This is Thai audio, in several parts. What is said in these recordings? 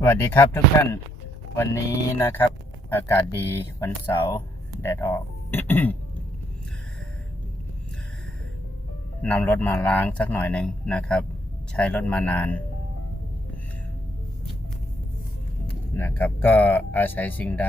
สวัสดีครับทุกท่าน วันนี้นะครับ อากาศดีวันเสาร์แดดออกนำรถมาล้างสักหน่อยหนึ่งนะครับ ใช้รถมานาน นะครับ ก็อาศัยสิ่งใด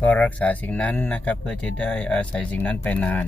ก็รักษาสิ่งนั้นนะครับ เพื่อจะได้อาศัยสิ่งนั้นไปนาน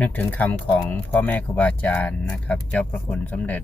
นึกถึงคำของพ่อแม่ครูบาอาจารย์นะครับ เจ้าประคุณสมเด็จ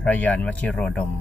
พระยานวชิโรดม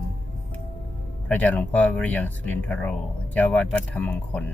ระอาจารย์หลวงพ่อวิริยังสุรินทโร เจ้าวาดวัดธรรมมงคล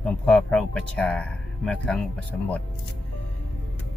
หลวงพ่อพระอุปชาเมื่อครั้งอุปสมบท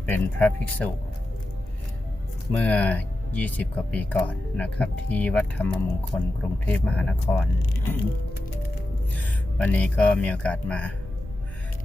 เป็นพระภิกษุ เมื่อ 20 กว่าปีก่อนนะครับ ที่วัดธรรมมงคล กรุงเทพมหานคร วันนี้ก็มีโอกาสมา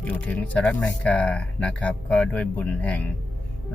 อยู่ถึงสหรัฐอเมริกานะครับ ก็ด้วยบุญแห่ง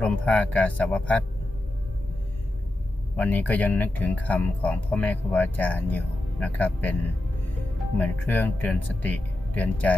ร่มผ้ากาสาวพัฒน์ วันนี้ก็ยังนึกถึงคำของพ่อแม่ครูบาอาจารย์อยู่นะครับ เป็นเหมือนเครื่องเตือนสติเตือนใจ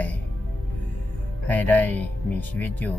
ให้ได้มีชีวิตอยู่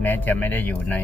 แม้จะไม่ได้อยู่ใน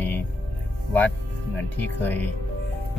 วัดเหมือนที่เคย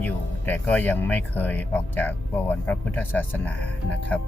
อยู่ แต่ก็ยังไม่เคยออกจากบวรพระพุทธศาสนานะครับ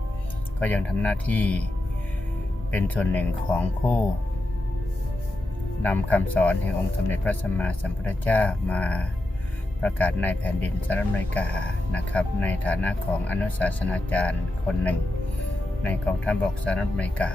ก็ยังทำหน้าที่เป็นส่วนหนึ่งของผู้นำคำสอนแห่งองค์สมเด็จพระสัมมาสัมพุทธเจ้ามา ประกาศในแผ่นดินสหรัฐอเมริกานะครับ ในฐานะของอนุศาสนาจารย์คนหนึ่ง ในกองทัพบกสหรัฐอเมริกา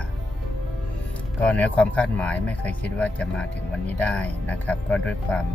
ก็เหนือความคาดหมายไม่เคยคิดว่าจะมาถึงวันนี้ได้นะครับ ก็ด้วยความ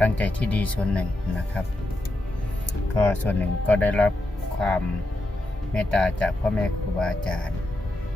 ตั้งใจที่ดีส่วนหนึ่งนะครับ ก็ส่วนหนึ่งก็ได้รับความเมตตาจากพ่อแม่ครูบาอาจารย์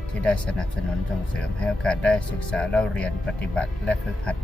ที่ได้สนับสนุนส่งเสริมให้โอกาสได้ศึกษาเล่าเรียนปฏิบัติและฝึกหัด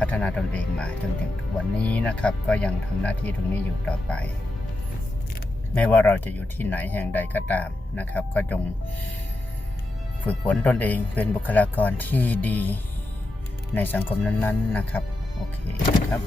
พัฒนาตนเองมาจนถึงทุกวันนี้นะครับ ก็ยังทำหน้าที่ตรงนี้อยู่ต่อไป ไม่ว่าเราจะอยู่ที่ไหนแห่งใดก็ตามนะครับ ก็จงฝึกฝนตนเองเป็นบุคลากรที่ดีในสังคมนั้นๆนะครับ โอเคนะครับ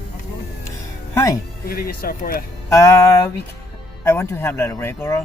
Hi We're gonna get stuff for you. uh we I want to have the regular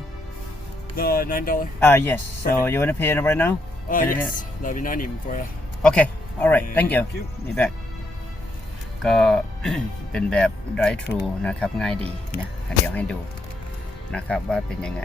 The nine dollar. uh yes so you want to pay it right now Uh, Can I yes, that'll be nine even for you. Okay alright thank you Thank you. นี่แบ ก็เป็นแบบ drive thru นะครับง่ายดีนะเดี๋ยวให้ดูนะครับว่าเป็นยังไง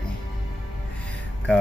ก็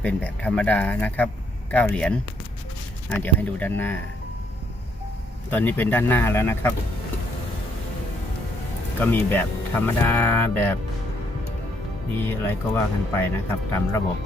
เป็นแบบธรรมดานะครับ9เหรียญเดี๋ยวให้ดูด้านหน้า ตอนนี้เป็นด้านหน้าแล้วนะครับ ก็มีแบบธรรมดาแบบดีอะไรก็ว่ากันไปนะครับ ตามระบบ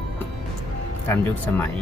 ตามยุคสมัย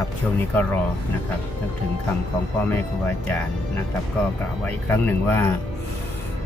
ครับช่วงนี้ก็รอนะครับนึกถึงคำของพ่อแม่ครูบาอาจารย์นะครับ ก็กล่าวไว้อีกครั้งหนึ่งว่า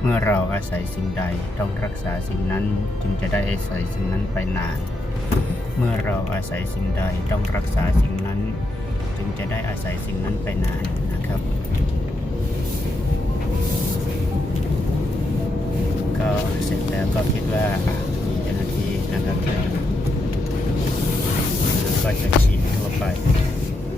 เมื่อเราอาศัยสิ่งใดต้องรักษาสิ่งนั้นจึงจะได้อาศัยสิ่งนั้นไปนาน เมื่อเราอาศัยสิ่งใดต้องรักษาสิ่งนั้น จึงจะได้อาศัยสิ่งนั้นไปนานนะครับก็เสร็จแล้วก็คิดว่าอะมีเจ้าหน้าที่นะครับก็จะฉีด ไป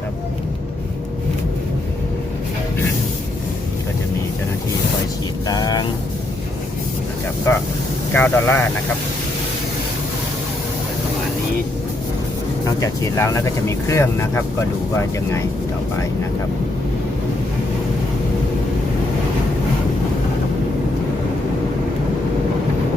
ครับ ก็จะมีเจ้าหน้าที่คอยฉีดล้างนะครับก็ 9 ดอลลาร์นะครับประมาณนี้ นอกจากฉีดล้างแล้วก็จะมีเครื่องนะครับ ก็ดูว่ายังไงต่อไปนะครับ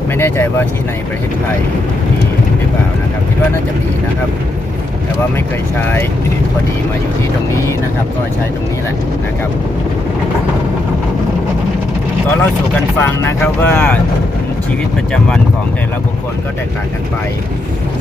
ไม่แน่ใจว่าที่ในประเทศไทยมีหรือเปล่านะครับ คิดว่าน่าจะมีนะครับ แต่ว่าไม่เคยใช้พอดีมาอยู่ที่ตรงนี้นะครับ ก็ใช้ตรงนี้แหละนะครับก็เล่าสู่กันฟังนะครับว่าชีวิตประจำวันของแต่ละบุคคลก็แตกต่างกันไป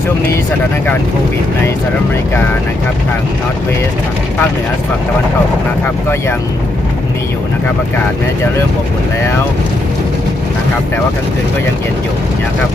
ช่วงนี้สถานการณ์โควิดในสหรัฐอเมริกานะครับ ทางนอร์ทเวสภาคเหนือฝั่งตะวันตกนะครับ ก็ยังมีอยู่นะครับอากาศแม้จะเริ่มอบอุ่นแล้วนะครับ แต่ว่ากลางคืนก็ยังเย็นอยู่นะครับ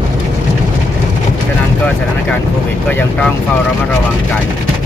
ฉะนั้นก็สถานการณ์โควิดก็ยังต้องเฝ้าระมัดระวังกัน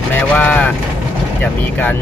แม้ว่าจะมีการ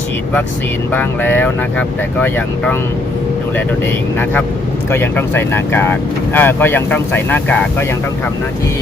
ฉีดวัคซีนบ้างแล้วนะครับ แต่ก็ยังต้องดูแลตนเองนะครับ ก็ยังต้องใส่หน้ากากก็ยังต้องใส่หน้ากากก็ยังต้องทำหน้าที่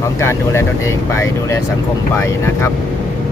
ของการดูแลตนเองไป ดูแลสังคมไปนะครับ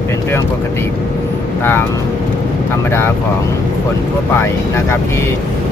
เป็นเรื่องปกติตามธรรมดาของคนทั่วไปนะครับ ที่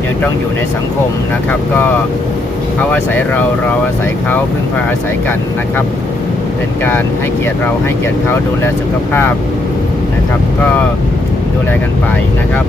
ยังต้องอยู่ในสังคมนะครับ ก็ เขาอาศัยเราเราอาศัยเขาพึ่งพาอาศัยกันนะครับ เป็นการให้เกียรติเราให้เกียรติเขาดูแลสุขภาพนะครับ ก็ดูแลกันไปนะครับ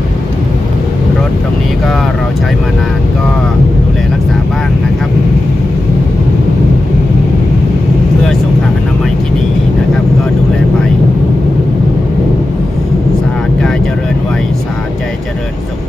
รถตรงนี้ก็เราใช้มานานก็ดูแลรักษาบ้างนะครับ เพื่อสุขอนามัยที่ดีนะครับ ก็ดูแลไป สะอาดกายเจริญวัยสะอาดใจเจริญสุข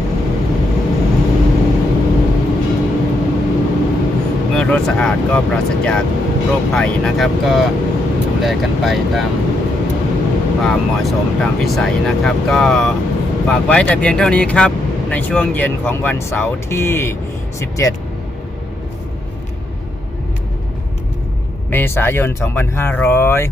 เมื่อรถสะอาดก็ปราศจากโรคภัยนะครับ ก็ดูแลกันไปตามความเหมาะสมตามวิสัยนะครับ ก็ฝากไว้แต่เพียงเท่านี้ครับ ในช่วงเย็นของวันเสาร์ที่ 17เมษายน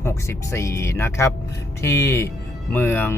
2564 นะครับ ที่เมือง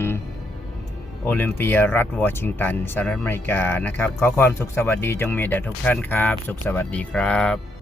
โอลิมเปียรัฐวอชิงตันสหรัฐอเมริกานะครับ ขอความสุขสวัสดีจงมีแด่ทุกท่านครับ สุขสวัสดีครับ